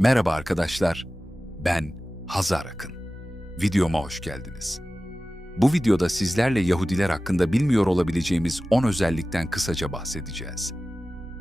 Merhaba arkadaşlar, ben Hazar Akın. Videoma hoş geldiniz. Bu videoda sizlerle Yahudiler hakkında bilmiyor olabileceğimiz 10 özellikten kısaca bahsedeceğiz.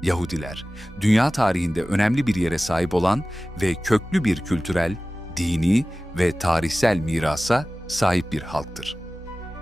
Yahudiler, dünya tarihinde önemli bir yere sahip olan ve köklü bir kültürel, dini ve tarihsel mirasa sahip bir halktır.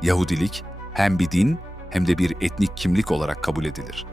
Yahudilik hem bir din hem de bir etnik kimlik olarak kabul edilir.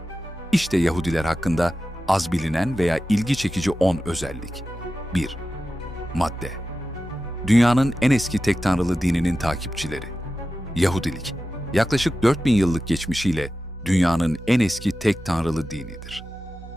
İşte Yahudiler hakkında az bilinen veya ilgi çekici 10 özellik. 1. Madde Dünyanın en eski tek tanrılı dininin takipçileri. Yahudilik, yaklaşık 4000 yıllık geçmişiyle dünyanın en eski tek tanrılı dinidir.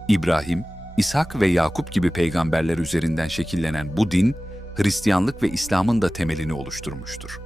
İbrahim, İshak ve Yakup gibi peygamberler üzerinden şekillenen bu din, Hristiyanlık ve İslam'ın da temelini oluşturmuştur.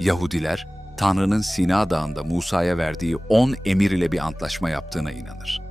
Yahudiler, Tanrı'nın Sina Dağı'nda Musa'ya verdiği 10 emir ile bir antlaşma yaptığına inanır.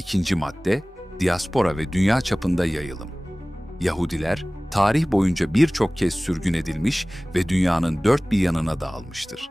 İkinci madde, diaspora ve dünya çapında yayılım. Yahudiler, tarih boyunca birçok kez sürgün edilmiş ve dünyanın dört bir yanına dağılmıştır.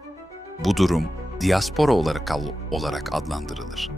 Bu durum, diaspora olarak, olarak adlandırılır.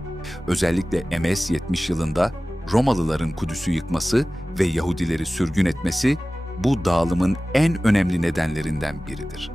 Özellikle MS 70 yılında Romalıların Kudüs'ü yıkması ve Yahudileri sürgün etmesi bu dağılımın en önemli nedenlerinden biridir.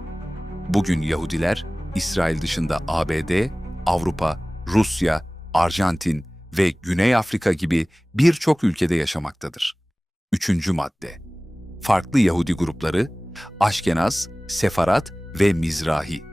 Bugün Yahudiler, İsrail dışında ABD, Avrupa, Rusya, Arjantin ve Güney Afrika gibi birçok ülkede yaşamaktadır. Üçüncü madde. Farklı Yahudi grupları, Aşkenaz, Sefarat ve Mizrahi.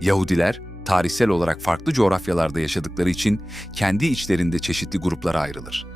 Yahudiler, tarihsel olarak farklı coğrafyalarda yaşadıkları için kendi içlerinde çeşitli gruplara ayrılır.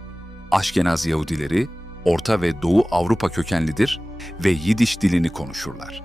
Aşkenaz Yahudileri, Orta ve Doğu Avrupa kökenlidir ve Yidiş dilini konuşurlar.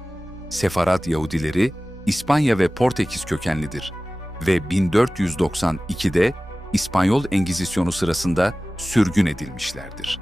Sefarat Yahudileri, İspanya ve Portekiz kökenlidir ve 1492'de İspanyol Engizisyonu sırasında sürgün edilmişlerdir.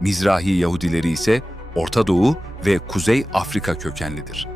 Mizrahi Yahudileri ise Orta Doğu ve Kuzey Afrika kökenlidir.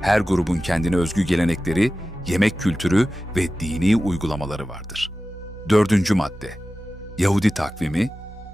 Her grubun kendine özgü gelenekleri, yemek kültürü ve dini uygulamaları vardır. Dördüncü madde Yahudi takvimi,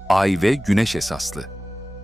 ay ve güneş esaslı.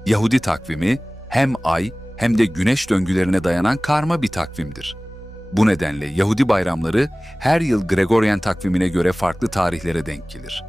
Yahudi takvimi hem ay hem de güneş döngülerine dayanan karma bir takvimdir. Bu nedenle Yahudi bayramları her yıl Gregorian takvimine göre farklı tarihlere denk gelir.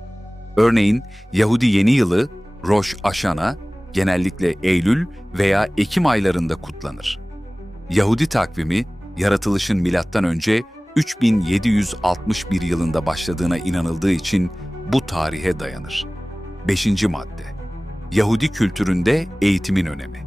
Örneğin Yahudi Yeni Yılı Rosh Hashanah genellikle Eylül veya Ekim aylarında kutlanır. Yahudi takvimi yaratılışın milattan önce 3761 yılında başladığına inanıldığı için bu tarihe dayanır. 5. madde. Yahudi kültüründe eğitimin önemi.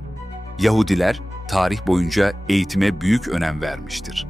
Yahudiler tarih boyunca eğitime büyük önem vermiştir.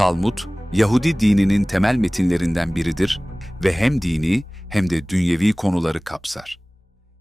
Talmud, Yahudi dininin temel metinlerinden biridir ve hem dini hem de dünyevi konuları kapsar.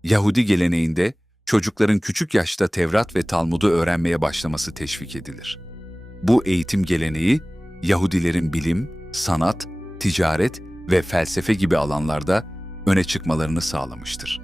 Yahudi geleneğinde çocukların küçük yaşta Tevrat ve Talmud'u öğrenmeye başlaması teşvik edilir. Bu eğitim geleneği, Yahudilerin bilim, sanat, ticaret ve felsefe gibi alanlarda öne çıkmalarını sağlamıştır.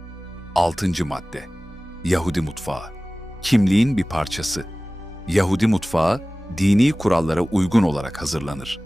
6. madde Yahudi mutfağı Kimliğin bir parçası. Yahudi mutfağı, dini kurallara uygun olarak hazırlanır.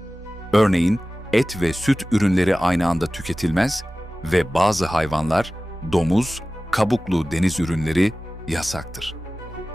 Örneğin, et ve süt ürünleri aynı anda tüketilmez ve bazı hayvanlar, domuz, kabuklu deniz ürünleri yasaktır.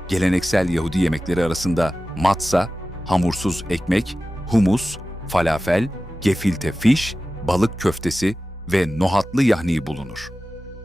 Geleneksel Yahudi yemekleri arasında matza, hamursuz ekmek, humus, falafel, gefilte fiş, balık köftesi ve nohatlı yahni bulunur.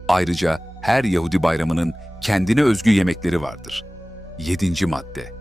Ayrıca her Yahudi bayramının kendine özgü yemekleri vardır. 7. madde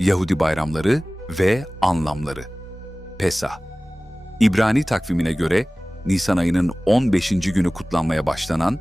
Yahudi bayramları ve anlamları Pesah İbrani takvimine göre Nisan ayının 15. günü kutlanmaya başlanan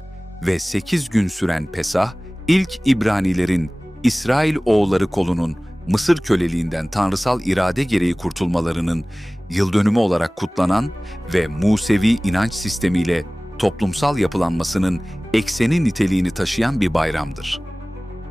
ve 8 gün süren Pesah, ilk İbranilerin İsrail oğulları kolunun Mısır köleliğinden tanrısal irade gereği kurtulmalarının yıl dönümü olarak kutlanan ve Musevi inanç sistemiyle toplumsal yapılanmasının ekseni niteliğini taşıyan bir bayramdır.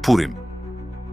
Purim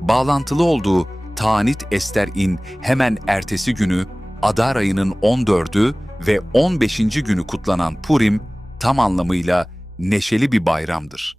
Bağlantılı olduğu Tanit Ester'in hemen ertesi günü Adar ayının 14'ü ve 15. günü kutlanan Purim tam anlamıyla neşeli bir bayramdır.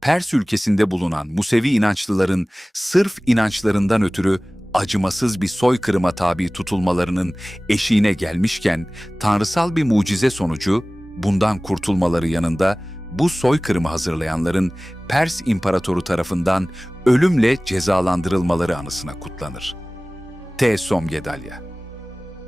Pers ülkesinde bulunan Musevi inançlıların sırf inançlarından ötürü acımasız bir soykırıma tabi tutulmalarının eşiğine gelmişken tanrısal bir mucize sonucu bundan kurtulmaları yanında bu soykırımı hazırlayanların Pers İmparatoru tarafından ölümle cezalandırılmaları anısına kutlanır. Tsom Gedalya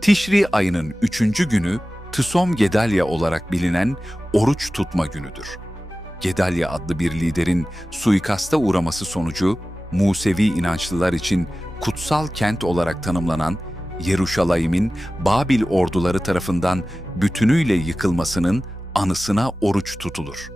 Tişri ayının üçüncü günü Tsom Gedalya olarak bilinen oruç tutma günüdür. Gedalya adlı bir liderin suikasta uğraması sonucu Musevi inançlılar için kutsal kent olarak tanımlanan Yeruşalayim'in Babil orduları tarafından bütünüyle yıkılmasının anısına oruç tutulur.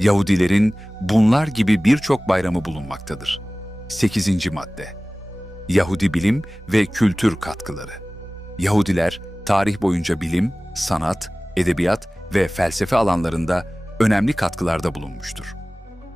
Yahudilerin bunlar gibi birçok bayramı bulunmaktadır. 8. madde Yahudi bilim ve kültür katkıları Yahudiler tarih boyunca bilim, sanat, edebiyat ve felsefe alanlarında önemli katkılarda bulunmuştur.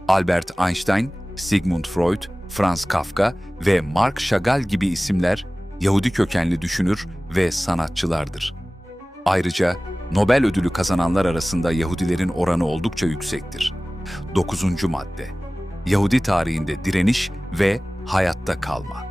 Albert Einstein, Sigmund Freud, Franz Kafka ve Marc Chagall gibi isimler Yahudi kökenli düşünür ve sanatçılardır. Ayrıca Nobel ödülü kazananlar arasında Yahudilerin oranı oldukça yüksektir. 9. madde Yahudi tarihinde direniş ve hayatta kalma.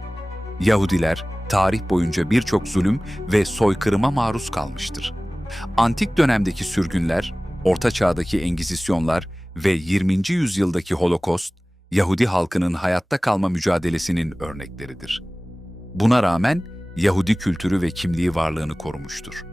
Yahudiler tarih boyunca birçok zulüm ve soykırıma maruz kalmıştır. Antik dönemdeki sürgünler, Orta Çağ'daki Engizisyonlar ve 20. yüzyıldaki Holokost, Yahudi halkının hayatta kalma mücadelesinin örnekleridir. Buna rağmen Yahudi kültürü ve kimliği varlığını korumuştur.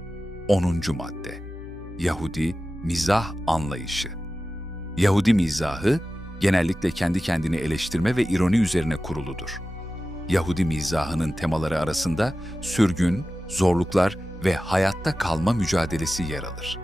10. madde Yahudi mizah anlayışı Yahudi mizahı genellikle kendi kendini eleştirme ve ironi üzerine kuruludur. Yahudi mizahının temaları arasında sürgün, zorluklar ve hayatta kalma mücadelesi yer alır.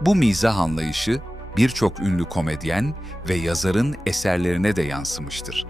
Bu mizah anlayışı birçok ünlü komedyen ve yazarın eserlerine de yansımıştır.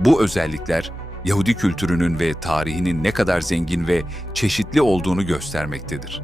Bu özellikler Yahudi kültürünün ve tarihinin ne kadar zengin ve çeşitli olduğunu göstermektedir.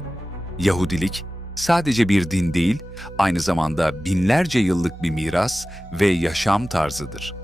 Yahudilik sadece bir din değil, aynı zamanda binlerce yıllık bir miras ve yaşam tarzıdır.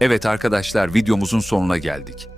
Evet arkadaşlar videomuzun sonuna geldik.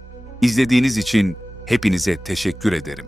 İzlediğiniz için hepinize teşekkür ederim.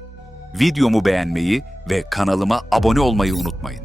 Videomu beğenmeyi ve kanalıma abone olmayı unutmayın.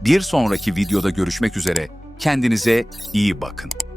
Bir sonraki videoda görüşmek üzere. Kendinize iyi bakın.